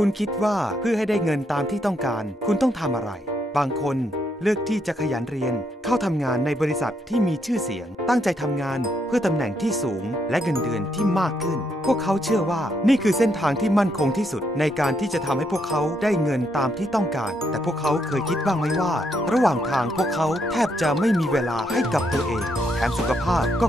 คุณคิดว่าเพื่อให้ได้เงินตามที่ต้องการ คุณต้องทำอะไร บางคน เลือกที่จะขยันเรียน เข้าทำงานในบริษัทที่มีชื่อเสียง ตั้งใจทำงานเพื่อตำแหน่งที่สูง และเงินเดือนที่มากขึ้น พวกเขาเชื่อว่านี่คือเส้นทางที่มั่นคงที่สุด ในการที่จะทำให้พวกเขาได้เงินตามที่ต้องการ แต่พวกเขาเคยคิดบ้างไหมว่า ระหว่างทางพวกเขาแทบจะไม่มีเวลาให้กับตัวเอง แถมสุขภาพก็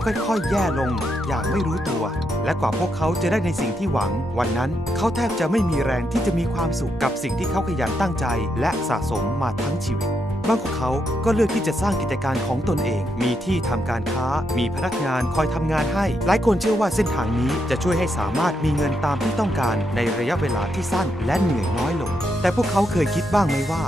ค่อยๆ แย่ลง อย่างไม่รู้ตัว และกว่าพวกเขาจะได้ในสิ่งที่หวัง วันนั้นเขาแทบจะไม่มีแรงที่จะมีความสุขกับสิ่งที่เขาขยันตั้งใจ และสะสมมาทั้งชีวิต บางของเขาก็เลือกที่จะสร้างกิจการของตนเอง มีที่ทำการค้า มีพนักงานคอยทำงานให้ หลายคนเชื่อว่าเส้นทางนี้จะช่วยให้สามารถมีเงินตามที่ต้องการในระยะเวลาที่สั้นและเหนื่อยน้อยลง แต่พวกเขาเคยคิดบ้างไหมว่า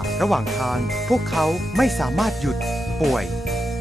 ระหว่างทาง พวกเขาไม่สามารถหยุด ป่วย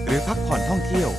หรือพักผ่อนท่องเที่ยว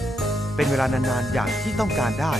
เป็นเวลานานๆอย่างที่ต้องการได้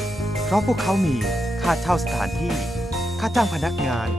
เพราะพวกเขามีค่าเช่าสถานที่ ค่าจ้างพนักงาน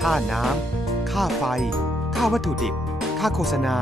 ค่าน้ำค่าไฟ ค่าวัตถุดิบ ค่าโฆษณา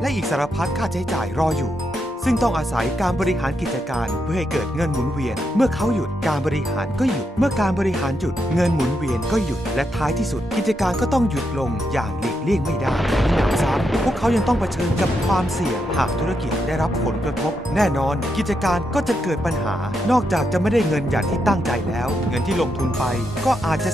และอีกสารพัดค่าใช้จ่ายรออยู่ ซึ่งต้องอาศัยการบริหารกิจการเพื่อให้เกิดเงินหมุนเวียน เมื่อเขาหยุดการบริหารก็หยุด เมื่อการบริหารหยุดเงินหมุนเวียนก็หยุด และท้ายที่สุด กิจการก็ต้องหยุดลงอย่างหลีกเลี่ยงไม่ได้มีหนำซ้ำพวกเขายังต้องเผชิญกับความเสี่ยงหากธุรกิจได้รับผลกระทบ แน่นอน กิจการก็จะเกิดปัญหา นอกจากจะไม่ได้เงินอย่างที่ตั้งใจแล้ว เงินที่ลงทุนไป ก็อาจจะ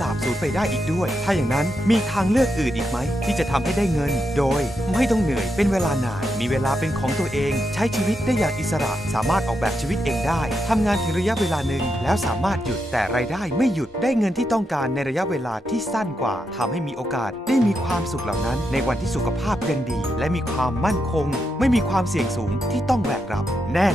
สาบสูญไปได้อีกด้วย ถ้าอย่างนั้นมีทางเลือกอื่นอีกไหมที่จะทำให้ได้เงิน โดย ไม่ต้องเหนื่อยเป็นเวลานานมีเวลาเป็นของตัวเอง ใช้ชีวิตได้อย่างอิสระ สามารถออกแบบชีวิตเองได้ ทำงานถึงระยะเวลาหนึ่ง แล้วสามารถหยุดแต่รายได้ไม่หยุดได้เงินที่ต้องการในระยะเวลาที่สั้นกว่าทำให้มีโอกาสได้มีความสุขเหล่านั้น ในวันที่สุขภาพยังดี และมีความมั่นคง ไม่มีความเสี่ยงสูงที่ต้องแบกรับ แน่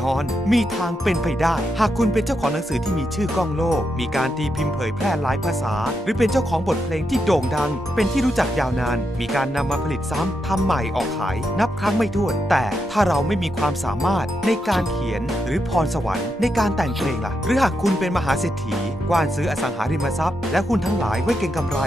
นอน มีทางเป็นไปได้ หากคุณเป็นเจ้าของหนังสือที่มีชื่อกล้องโลก มีการตีพิมพ์เผยแพร่หลายภาษา หรือเป็นเจ้าของบทเพลงที่โด่งดัง เป็นที่รู้จักยาวนาน มีการนำมาผลิตซ้ำทำใหม่ออกขาย นับครั้งไม่ถ้วน แต่ถ้าเราไม่มีความสามามารถในการเขียนหรือพรสวรรค์ในการแต่งเพลงล่ะ หรือหากคุณเป็นมหาเศรษฐี กว้านซื้ออสังหาริมทรัพย์ และหุ้นทั้งหลายไว้เก็งกำไร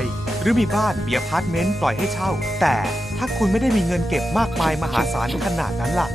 หรือมีบ้านมีอพาร์ตเมนต์ปล่อยให้เช่า แต่ถ้าคุณไม่ได้มีเงินเก็บมากมายมหาศาลขนาดนั้นล่ะ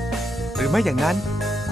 หรือไม่อย่างนั้น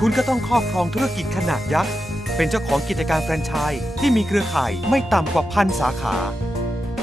คุณก็ต้องครอบครองธุรกิจขนาดยักษ์เป็นเจ้าของกิจการแฟรนไชส์ที่มีเครือข่ายไม่ต่ำกว่าพันสาขา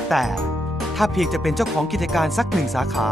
แต่ถ้าเพียงจะเป็นเจ้าของกิจการสักหนึ่งสาขา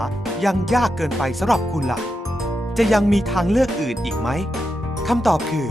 ยังยากเกินไปสำหรับคุณล่ะ จะยังมีทางเลือกอื่นอีกไหมคำตอบคือ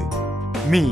มี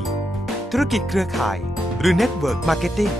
ธุรกิจเครือข่าย หรือ Network Marketing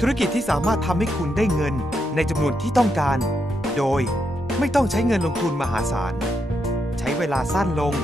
ธุรกิจที่สามารถทำให้คุณได้เงินในจำนวนที่ต้องการ โดยไม่ต้องใช้เงินลงทุนมหาศาล ใช้เวลาสั้นลง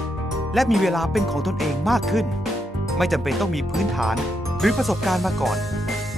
และมีเวลาเป็นของตนเองมากขึ้น ไม่จำเป็นต้องมีพื้นฐานหรือประสบการณ์มาก่อน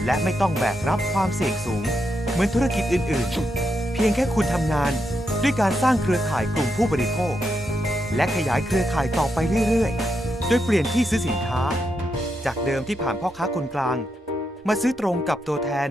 และไม่ต้องแบกรับความเสี่ยงสูง เหมือนธุรกิจอื่น ๆ เพียงแค่คุณทำงาน ด้วยการสร้างเครือข่ายกลุ่มผู้บริโภค และขยายเครือข่ายต่อไปเรื่อยๆ โดยเปลี่ยนที่ซื้อสินค้า จากเดิมที่ผ่านพ่อค้าคนกลาง มาซื้อตรงกับตัวแทน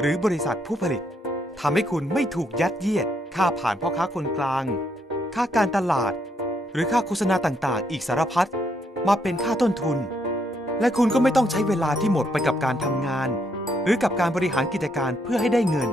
หรือบริษัทผู้ผลิตทำให้คุณไม่ถูกยัดเยียด ค่าผ่านพ่อค้าคนกลาง ค่าการตลาด หรือค่าโฆษณาต่างๆ อีกสารพัดมาเป็นค่าต้นทุน และคุณก็ไม่ต้องใช้เวลาที่หมดไปกับการทำงาน หรือกับการบริหารกิจการเพื่อให้ได้เงิน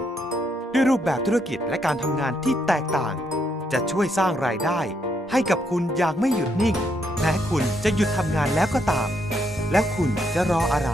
ด้วยรูปแบบธุรกิจและการทำงานที่แตกต่าง จะช่วยสร้างรายได้ ให้กับคุณอย่างไม่หยุดนิ่ง แม้คุณจะหยุดทำงานแล้วก็ตาม แล้วคุณจะรออะไร